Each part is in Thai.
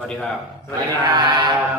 วัสดีครับ สวัสดีครับ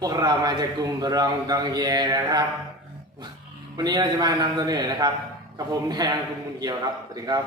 พวกเรามาจากกลุ่มรองดองเยนะครับ วันนี้เราจะมานำเสนอนะครับ กับผมแทนคุณบุญเกียวครับ สวัสดีครับ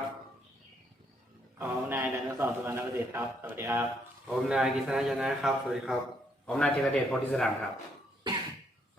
ของนายดันทศรสุวรรณประสิทธิ์ครับ สวัสดีครับ ผมนายกิษณะยนะครับ สวัสดีครับ ผมนายเจตเดชโพธิสดามครับ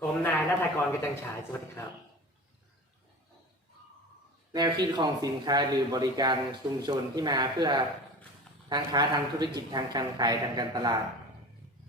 ผมนายนัทกรกระจังฉาย สวัสดีครับ แนวคิดของสินค้าหรือบริการชุมชนที่มาเพื่อ ทางค้าทางธุรกิจทางการขายทางการตลาด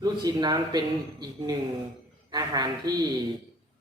ลูกชิ้นนั้นเป็นอีกหนึ่งอาหารที่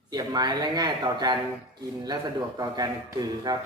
เสียบไม้และง่ายต่อการกินและสะดวกต่อการถือครับ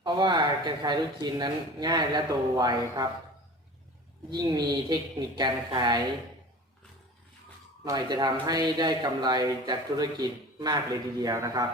เพราะว่าการขายลูกชิ้นนั้นง่ายและโตไวครับ ยิ่งมีเทคนิคการขาย หน่อยจะทำให้ได้กำไรจากธุรกิจมากเลยทีเดียวนะครับ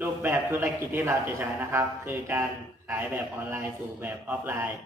รูปแบบธุรกิจที่เราจะใช้นะครับ คือการขายแบบออนไลน์สู่แบบออฟไลน์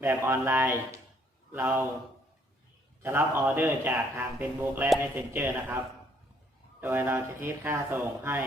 แบบออนไลน์ เราจะรับออเดอร์จากทาง Facebook และ Messenger นะครับ โดยเราจะคิดค่าส่งให้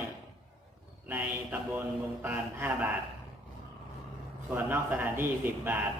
ในตำบลวงตาล5 บาท ส่วนนอกสถานที่ 10 บาท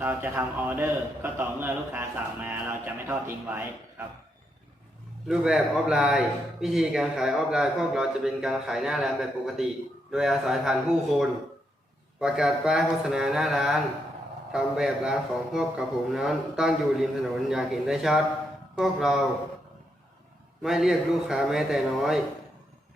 เราจะทำออเดอร์ก็ต่อเมื่อลูกค้าสั่งมาเราจะไม่ทอดทิ้งไว้ครับ รูปแบบออฟไลน์ วิธีการขายออฟไลน์พวกเราจะเป็นการขายหน้าร้านแบบปกติ โดยอาศัยผ่านผู้คน ประกาศป้ายโฆษณาหน้าร้าน ทำแบบร้านของพวกกับผมนั้นตั้งอยู่ริมถนนอย่างเห็นได้ชัด พวกเรา ไม่เรียกลูกค้าแม้แต่น้อย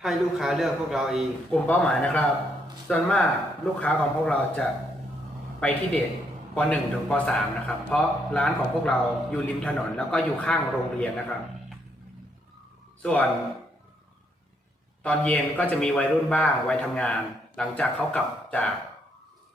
ให้ลูกค้าเลือกพวกเราเอง กลุ่มเป้าหมายนะครับ ส่วนมากลูกค้าของพวกเราจะไปที่เด็กป .1 ถึงป .3 นะครับ เพราะร้านของพวกเราอยู่ริมถนน แล้วก็อยู่ข้างโรงเรียนนะครับ ส่วน ตอนเย็นก็จะมีวัยรุ่นบ้างวัยทำงาน หลังจากเขากลับจาก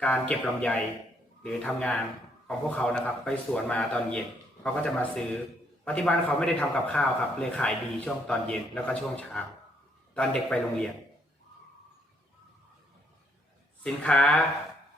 การเก็บลำไย หรือทำงานของพวกเขานะครับ ไปสวนมาตอนเย็นเขาก็จะมาซื้อเพราะที่บ้านเขาไม่ได้ทำกับข้าวครับ เลยขายดีช่วงตอนเย็นแล้วก็ช่วงเช้าตอนเด็กไปโรงเรียน สินค้า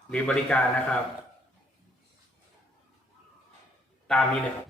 หรือบริการนะครับ ตามนี้เลยครับ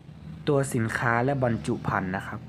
ตัวสินค้าและบรรจุภัณฑ์นะครับ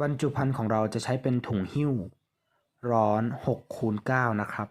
บรรจุภัณฑ์ของเราจะใช้เป็นถุงหิ้ว ร้อน6คูณ9นะครับ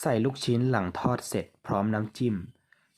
ใส่ลูกชิ้นหลังทอดเสร็จพร้อมน้ำจิ้ม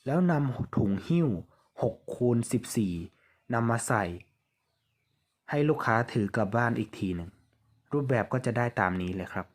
แล้วนำถุงหิ้ว6คูณ14นำมาใส่ ให้ลูกค้าถือกลับบ้านอีกทีหนึ่ง รูปแบบก็จะได้ตามนี้เลยครับ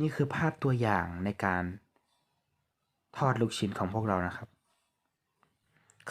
นี่คือภาพตัวอย่างในการทอดลูกชิ้นของพวกเรานะครับ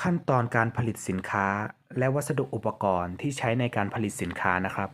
ขั้นตอนการผลิตสินค้าและวัสดุอุปกรณ์ที่ใช้ในการผลิตสินค้านะครับ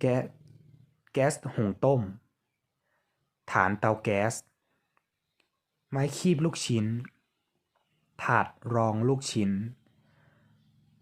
แก๊สแก๊สหุงต้ม ฐานเตาแก๊ส ไม้คีบลูกชิ้น ถาดรองลูกชิ้น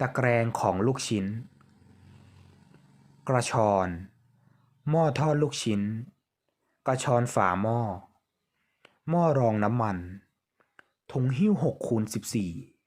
ตะแกรงของลูกชิ้น กระชอน หม้อทอดลูกชิ้น กระชอนฝาหม้อ หม้อรองน้ำมันถุงหิ้ว6คูณ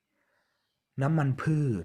14น้ำมันพืช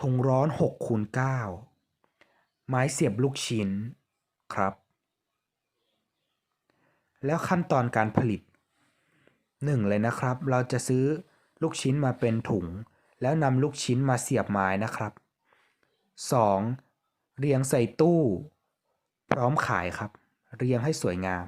ถุงร้อน6คูณ9 ไม้เสียบลูกชิ้นครับ แล้วขั้นตอนการผลิต 1 เลยนะครับ เราจะซื้อลูกชิ้นมาเป็นถุง แล้วนำลูกชิ้นมาเสียบไม้นะครับ 2. เรียงใส่ตู้ พร้อมขายครับ เรียงให้สวยงาม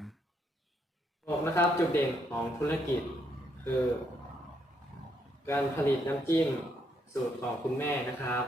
ผมนะครับจุดเด่นของธุรกิจ คือ การผลิตน้ำจิ้มสูตรของคุณแม่นะครับ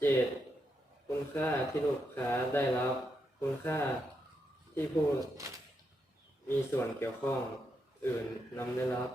เจ็ด คุณค่าที่ลูกค้าได้รับ คุณค่าที่ผู้มีส่วนเกี่ยวข้องอื่นนำได้รับ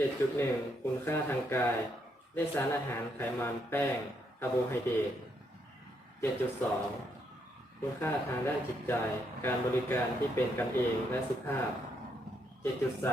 7.1 คุณค่าทางกาย ได้สารอาหารไขมันแป้งคาร์โบไฮเดรต7.2 คุณค่าทางด้านจิตใจ การบริการที่เป็นกันเองและสุภาพ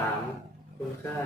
7.3 คุณค่า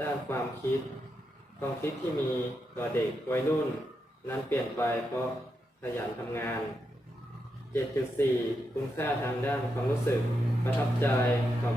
ด้านความคิด ความคิดที่มีต่อเด็กวัยรุ่น นั้นเปลี่ยนไปเพราะขยันทำงาน 7.4 คุณค่าทางด้านความรู้สึกประทับใจกับ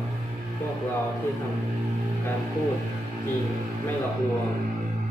พวกเราที่ทำการพูดจริงไม่หลอกลวง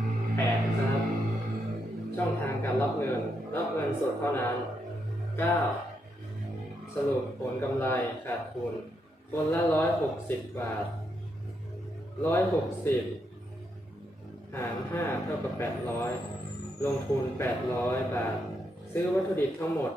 8ครับ ช่องทางการรับเงิน รับเงินสดเท่านั้น 9. สรุปผลกำไรขาดทุน คนละ 160 บาท 160 หาร 5 เท่ากับ 800 ลงทุน 800 บาท ซื้อวัตถุดิบทั้งหมด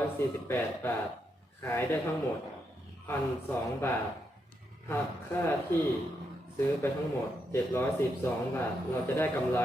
748 บาท ขายได้ทั้งหมดพันสองบาท หักค่าที่ซื้อไปทั้งหมด 742 บาท เราจะได้กำไร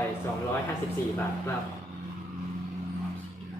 254 บาทครับ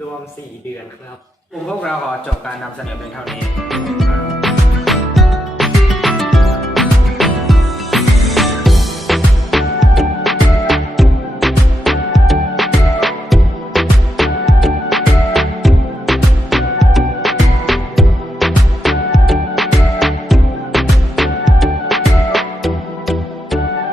รวม 4 เดือนครับพวกเราขอจบการนำเสนอเป็นเท่านี้